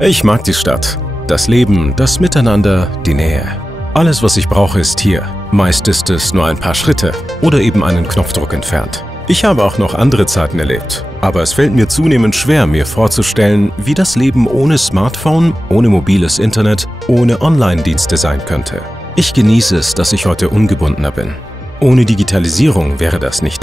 Ich mag die Stadt. Das Leben, das Miteinander, die Nähe. Alles, was ich brauche, ist hier. Meist ist es nur ein paar Schritte oder eben einen Knopfdruck entfernt. Ich habe auch noch andere Zeiten erlebt, aber es fällt mir zunehmend schwer, mir vorzustellen, wie das Leben ohne Smartphone, ohne mobiles Internet, ohne Online-Dienste sein könnte. Ich genieße es, dass ich heute ungebundener bin. Ohne Digitalisierung wäre das nicht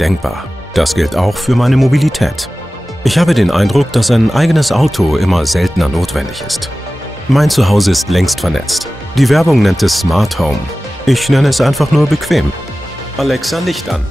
denkbar. Das gilt auch für meine Mobilität. Ich habe den Eindruck, dass ein eigenes Auto immer seltener notwendig ist. Mein Zuhause ist längst vernetzt. Die Werbung nennt es Smart Home. Ich nenne es einfach nur bequem. Alexa Licht an.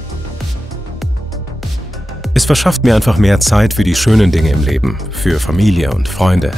Es verschafft mir einfach mehr Zeit für die schönen Dinge im Leben, für Familie und Freunde.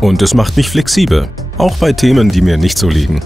Und es macht mich flexibel, auch bei Themen, die mir nicht so liegen.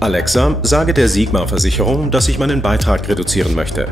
Alexa, sage der Sigma-Versicherung, dass ich meinen Beitrag reduzieren möchte.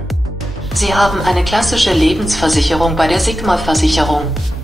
Sie haben eine klassische Lebensversicherung bei der Sigma-Versicherung.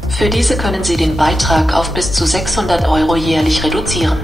Für diese können Sie den Beitrag auf bis zu 600 Euro jährlich reduzieren.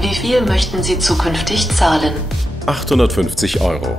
Wie viel möchten Sie zukünftig zahlen? 850 Euro.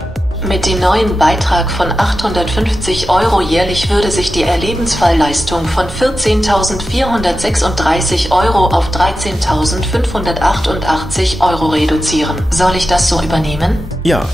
Mit dem neuen Beitrag von 850 Euro jährlich würde sich die Erlebensfallleistung von 14.436 Euro auf 13.588 Euro reduzieren. Soll ich das so übernehmen? Ja.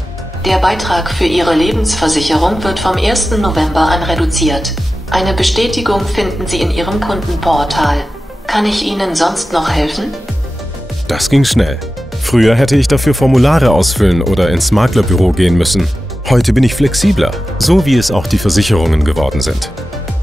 Der Beitrag für Ihre Lebensversicherung wird vom 1. November an reduziert. Eine Bestätigung finden Sie in Ihrem Kundenportal. Kann ich Ihnen sonst noch helfen? Das ging schnell. Früher hätte ich dafür Formulare ausfüllen oder ins Maklerbüro gehen müssen. Heute bin ich flexibler, so wie es auch die Versicherungen geworden sind.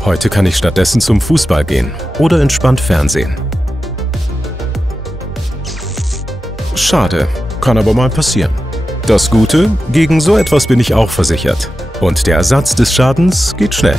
Heute kann ich stattdessen zum Fußball gehen oder entspannt Fernsehen. Schade, kann aber mal passieren. Das Gute, gegen so etwas bin ich auch versichert. Und der Ersatz des Schadens geht schnell.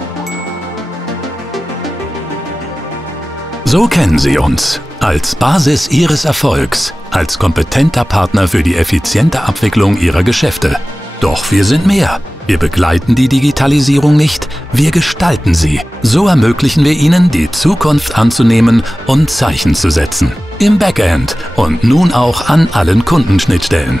So kennen Sie uns. Als Basis Ihres Erfolgs, als kompetenter Partner für die effiziente Abwicklung Ihrer Geschäfte. Doch wir sind mehr. Wir begleiten die Digitalisierung nicht, wir gestalten sie. So ermöglichen wir Ihnen, die Zukunft anzunehmen und Zeichen zu setzen. Im Backend und nun auch an allen Kundenschnittstellen.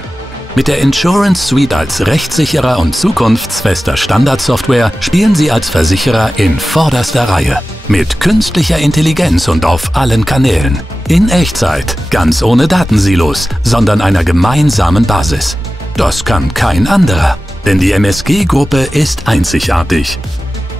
Mit der Insurance Suite als rechtssicherer und zukunftsfester Standardsoftware spielen Sie als Versicherer in vorderster Reihe. Mit künstlicher Intelligenz und auf allen Kanälen. In Echtzeit, ganz ohne Datensilos, sondern einer gemeinsamen Basis. Das kann kein anderer. Denn die MSG-Gruppe ist einzigartig.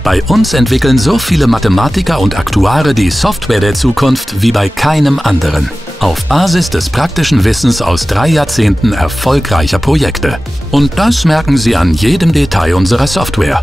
Bei uns entwickeln so viele Mathematiker und Aktuare die Software der Zukunft wie bei keinem anderen auf Basis des praktischen Wissens aus drei Jahrzehnten erfolgreicher Projekte. Und das merken Sie an jedem Detail unserer Software.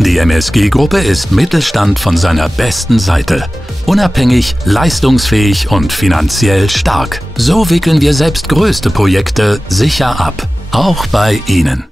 Die MSG-Gruppe ist Mittelstand von seiner besten Seite. Unabhängig, leistungsfähig und finanziell stark. So wickeln wir selbst größte Projekte sicher ab. Auch bei Ihnen.